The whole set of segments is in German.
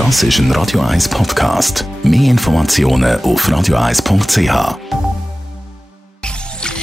Das ist ein Radio 1 Podcast. Mehr Informationen auf radio1.ch.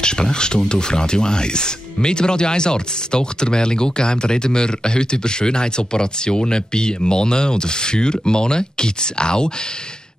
Sprechstunde auf Radio 1. Mit dem Radio 1 Arzt Dr. Merlin Guggenheim da reden wir heute über Schönheitsoperationen bei Männern oder für Männer. Gibt es auch.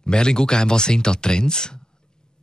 Merlin Guggenheim, was sind da Trends?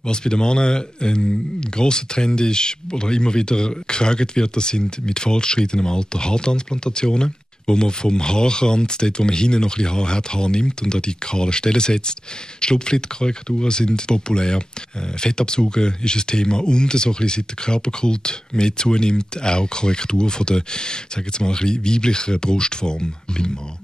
Was bei den Männern ein grosser Trend ist oder immer wieder gefragt wird, das sind mit fortschreitendem Alter Haartransplantationen wo man vom Haarkranz, dort wo man hinten noch ein bisschen Haar hat, Haar nimmt und an die kahle Stelle setzt. Schlupflitkorrekturen sind populär. Äh, Fettabsaugen ist ein Thema und so ein bisschen seit der Körperkult mehr zunimmt, auch Korrektur von der, sage jetzt mal, ein bisschen weiblicheren Brustform mhm. beim Mann.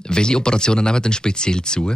Welche Operationen nehmen denn speziell zu?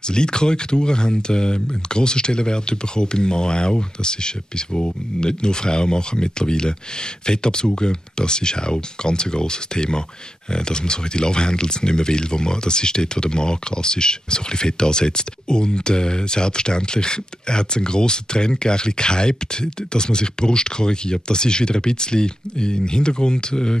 Also Lidkorrekturen haben äh, einen grossen Stellenwert bekommen beim Mann auch. Das ist etwas, was nicht nur Frauen machen mittlerweile. Fettabsaugen, das ist auch ein ganz grosses Thema, äh, dass man so die Love Handles nicht mehr will, wo man, das ist dort, wo der Mann klassisch so ein bisschen Fett ansetzt. Und äh, selbstverständlich hat es einen grossen Trend gegeben, ein gehypt, dass man sich Brust korrigiert. Das ist wieder ein bisschen in den Hintergrund äh,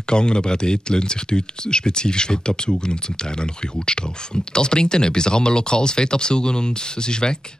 gegangen, aber auch dort lassen sich dort spezifisch Fett absaugen und zum Teil auch noch ein bisschen Hautstrafen. Und das bringt dann etwas? Da kann man lokales Fett Fett absaugen und es ist weg?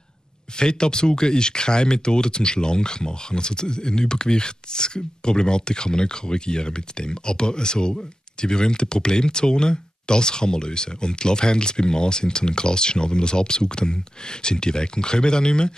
Fett absaugen ist keine Methode zum schlank machen. Also eine Übergewichtsproblematik kann man nicht korrigieren mit dem. Aber also die berühmte Problemzone, das kann man lösen. Und die Love Handles beim Mann sind so ein klassischer, wenn man das absaugt, dann sind die weg und kommen dann nicht mehr.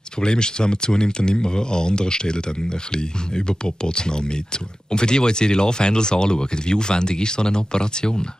Das Problem ist, dass wenn man zunimmt, dann nimmt man an anderen Stellen dann ein bisschen mhm. überproportional mehr zu. Und für die, die jetzt ihre Love Handles anschauen, wie aufwendig ist so eine Operation?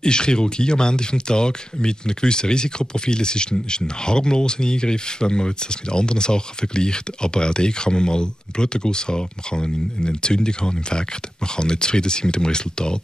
Ist Chirurgie am Ende des Tages mit einem gewissen Risikoprofil. Es ist ein, ist ein harmloser Eingriff, wenn man jetzt das mit anderen Sachen vergleicht. Aber auch da kann man mal einen Bluterguss haben, man kann eine Entzündung haben, einen Infekt. Man kann nicht zufrieden sein mit dem Resultat.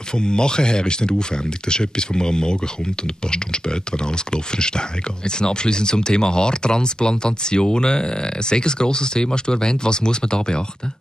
Vom Machen her ist es nicht aufwendig. Das ist etwas, wo man am Morgen kommt und ein paar Stunden später, wenn alles gelaufen ist, daheim geht. Jetzt abschließend zum Thema Haartransplantationen. Sehr grosses Thema hast du erwähnt. Was muss man da beachten?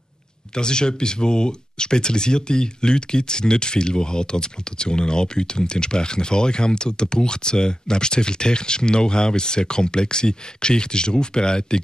Das ist etwas, wo spezialisierte Leute gibt. Es sind nicht viele, die Haartransplantationen anbieten und die entsprechende Erfahrung haben. Da braucht es, äh, nebst sehr viel technischem Know-how, weil es eine sehr komplexe Geschichte ist, der Aufbereitung,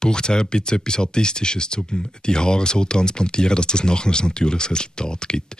braucht es auch ein bisschen etwas Artistisches, um die Haare so zu transplantieren, dass das nachher ein natürliches Resultat gibt.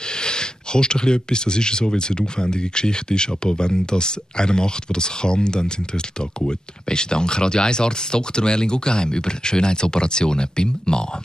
Kostet ein bisschen etwas, das ist so, weil es eine aufwendige Geschichte ist, aber wenn das einer macht, der das kann, dann sind die Resultate gut. Besten Dank, Radio 1 Arzt Dr. Merlin Guggenheim über Schönheitsoperationen beim Mann.